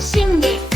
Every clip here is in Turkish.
心里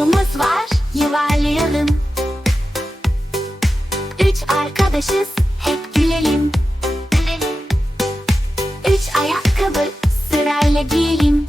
topumuz var yuvarlayalım. Üç arkadaşız hep gülelim. Üç ayakkabı sırayla giyelim.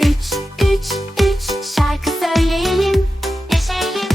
Üç, üç, üç şarkı söyleyelim. Neşeyelim.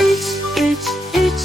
Üç, üç, üç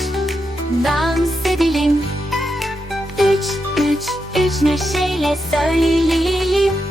dans edelim. Üç, üç, üç neşeyle söyleyelim.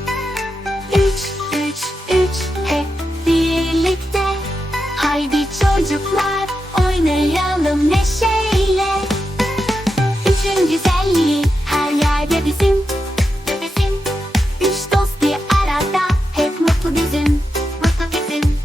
çocuklar Oynayalım neşeyle. Üçün güzelliği her yerde bizim Bizim. Üç dost bir arada Hep mutlu bizim Mutlu bizim.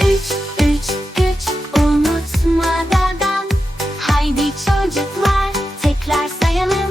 Üç, üç, üç Unutmadan Haydi çocuklar Tekrar sayalım.